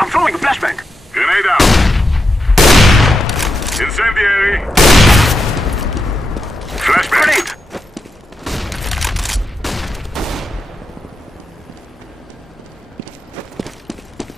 I'm throwing a flashbang. Grenade out. Incendiary. Flashbang. Grenade!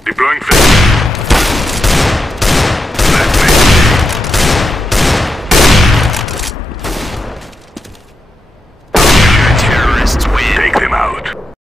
Deploying flash.